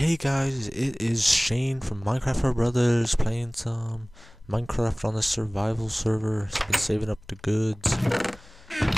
Hey guys, it is Shane from Minecraft for Brothers playing some Minecraft on the survival server. It's been saving up the goods.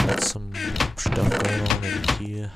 Got some stuff going on in here.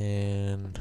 And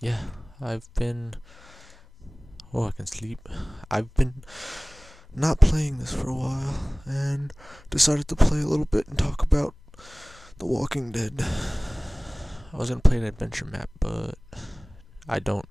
yeah, I've been oh I can sleep. I've been not playing this for a while and decided to play a little bit and talk about The Walking Dead. I was gonna play an adventure map, but I don't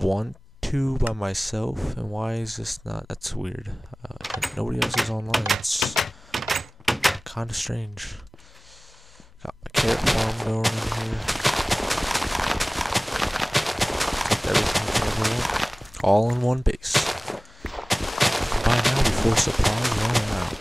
want to by myself. And why is this not? That's weird. Uh, nobody else is online. It's kind of strange. Got my carrot farm going in here. Kept everything. All in one base. Buy now before supplies run out.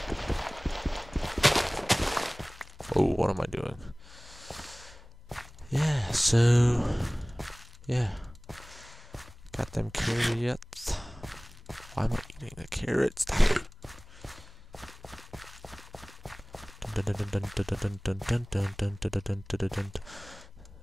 Oh, what am I doing? Yeah, so yeah. Got them carrots. Why am I eating the carrots?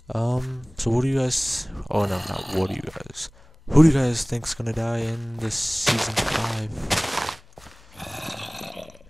Um, so what do you guys oh no, not what do you guys who do you guys think's gonna die in this season five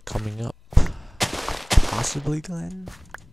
coming up? Possibly Glenn?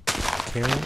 Carol?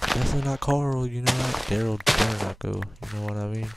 Definitely not Carl, you know that. Daryl dare not go, you know what I mean?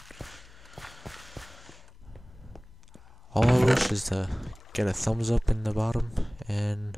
All I wish is to get a thumbs up in the bottom, and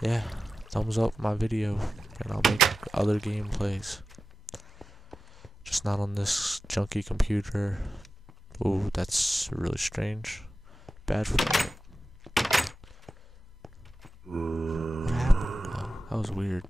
yeah, thumbs up my video, and I'll make other gameplays. Just not on this junky computer. Ooh, that's really strange. Bad for me. What happened? Oh, that was weird.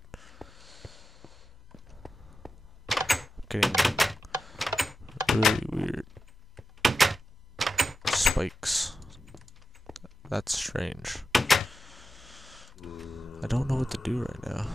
Really weird spikes. That's strange. I don't know what to do right now.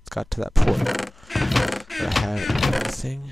It's got to that point I have everything.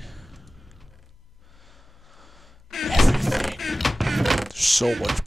Everything. There's so much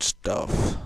stuff.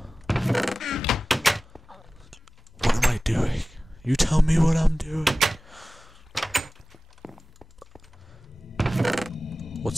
What am I doing? You tell me what I'm doing.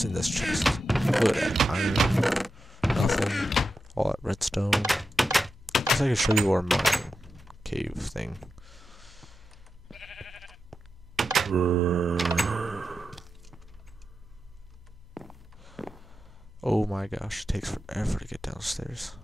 What's in this chest? Look iron. Nothing. All that redstone. I guess I can show you our mine cave thing. Oh my gosh, it takes forever to get downstairs.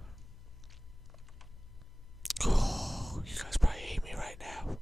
Oh, you guys probably hate me right now.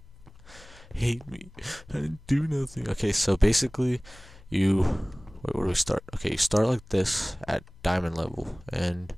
Hate me. I didn't do nothing. Okay, so basically, you wait where do we start? Okay you start like this at diamond level and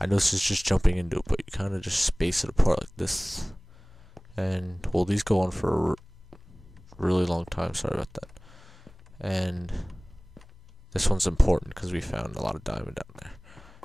I know this is just jumping into it but you kind of just space it apart like this. And well these go on for a really long time sorry about that. And this one's important because we found a lot of diamond down there.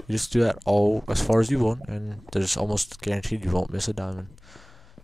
You just do that all as far as you want and there's almost guaranteed you won't miss a diamond.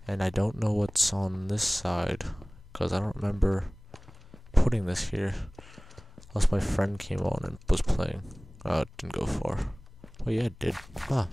And I don't know what's on this side because I don't remember putting this here. Unless my friend came on and was playing. Oh, it didn't go far. Oh yeah, it did. Huh.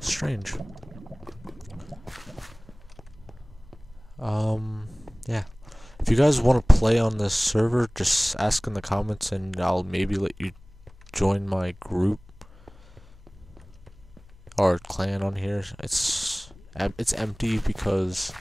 Strange. Um, yeah. If you guys want to play on this server, just ask in the comments and I'll maybe let you join my group or clan on here. It's it's empty because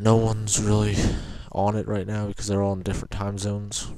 no one's really on it right now because they're all in different time zones.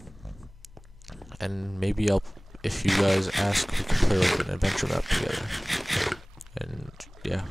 And maybe I'll, if you guys ask, we can play like an adventure map together. And yeah.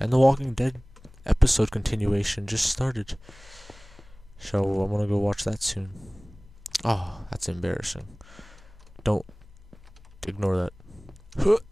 And the Walking Dead episode continuation just started. So I'm gonna go watch that soon. Oh, that's embarrassing. Don't ignore that. Look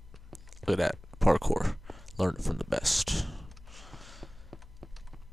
at that parkour. Learn it from the best.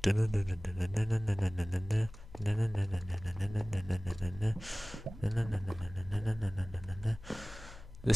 This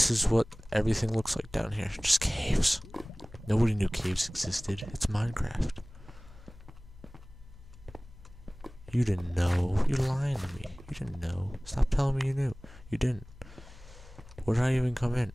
is what everything looks like down here. Just caves. Nobody knew caves existed. It's Minecraft. You didn't know. You're lying to me. You didn't know. Stop telling me you knew. You didn't. Where did I even come in?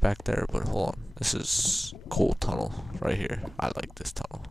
Back there, but hold on. This is cool tunnel right here. I like this tunnel.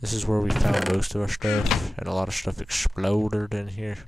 This is where we found most of our stuff, and a lot of stuff exploded in here.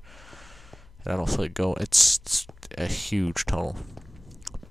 And I don't feel like going. It's, it's a huge tunnel,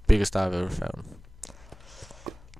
biggest I've ever found.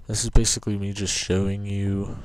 This is basically me just showing you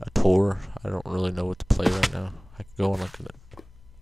a tour. I don't really know what to play right now. I could go on like an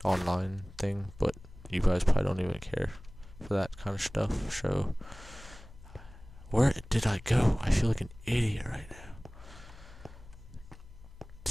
online thing, but you guys probably don't even care for that kind of stuff. So, where did I go? I feel like an idiot right now.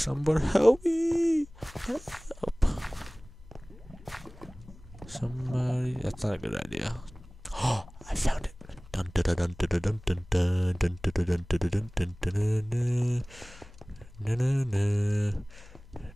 Somebody help me! Help! Somebody. That's not a good idea. Oh, I found it. Dun dun dun dun dun dun dun dun dun dun dun dun dun dun dun dun Na na na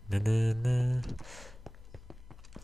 na na na.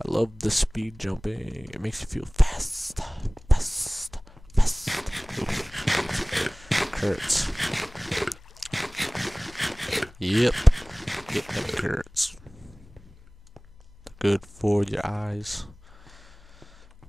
I love the speed jumping. It makes you feel fast, fast, fast. Hurts. Yep. Get them carrots. Good for your eyes.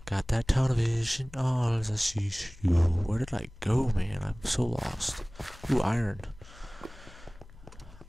Got that television, vision, all as I see you. Where did I go, man? I'm so lost. Ooh, iron.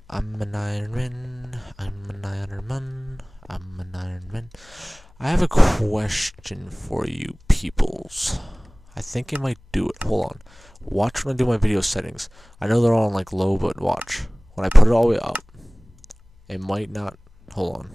I'm an Iron Man. I'm an Iron Man. I'm an Iron Man. I have a question for you peoples. I think it might do it. Hold on. Watch when I do my video settings. I know they're all on like low, but watch. When I put it all the way up, it might not. Hold on.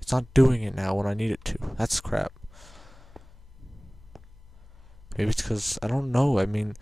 It's not doing it now when I need it to. That's crap. Maybe it's because I don't know. I mean,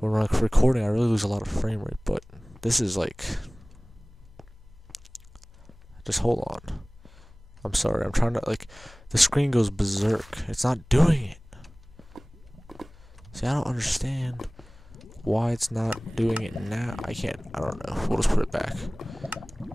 when we're recording, I really lose a lot of frame rate, but this is like. Just hold on. I'm sorry. I'm trying to like. The screen goes berserk. It's not doing it. See, I don't understand why it's not doing it now. I can't. I don't know. We'll just put it back.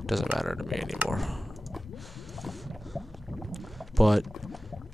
Doesn't matter to me anymore. But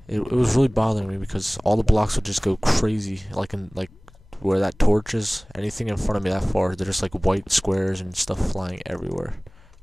it, it was really bothering me because all the blocks would just go crazy, like in like where that torch is. Anything in front of me that far, they're just like white squares and stuff flying everywhere,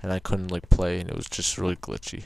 and I couldn't like play, and it was just really glitchy.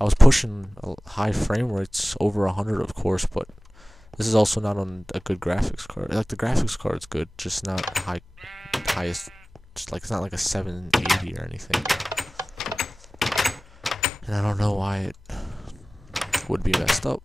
I was pushing uh, high frame rates over a hundred, of course, but this is also not on a good graphics card. Like the graphics card's good, just not high, highest. Just like it's not like a 780 or anything. And I don't know why it would be messed up.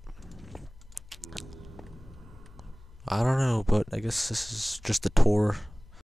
I don't know, but I guess this is just a tour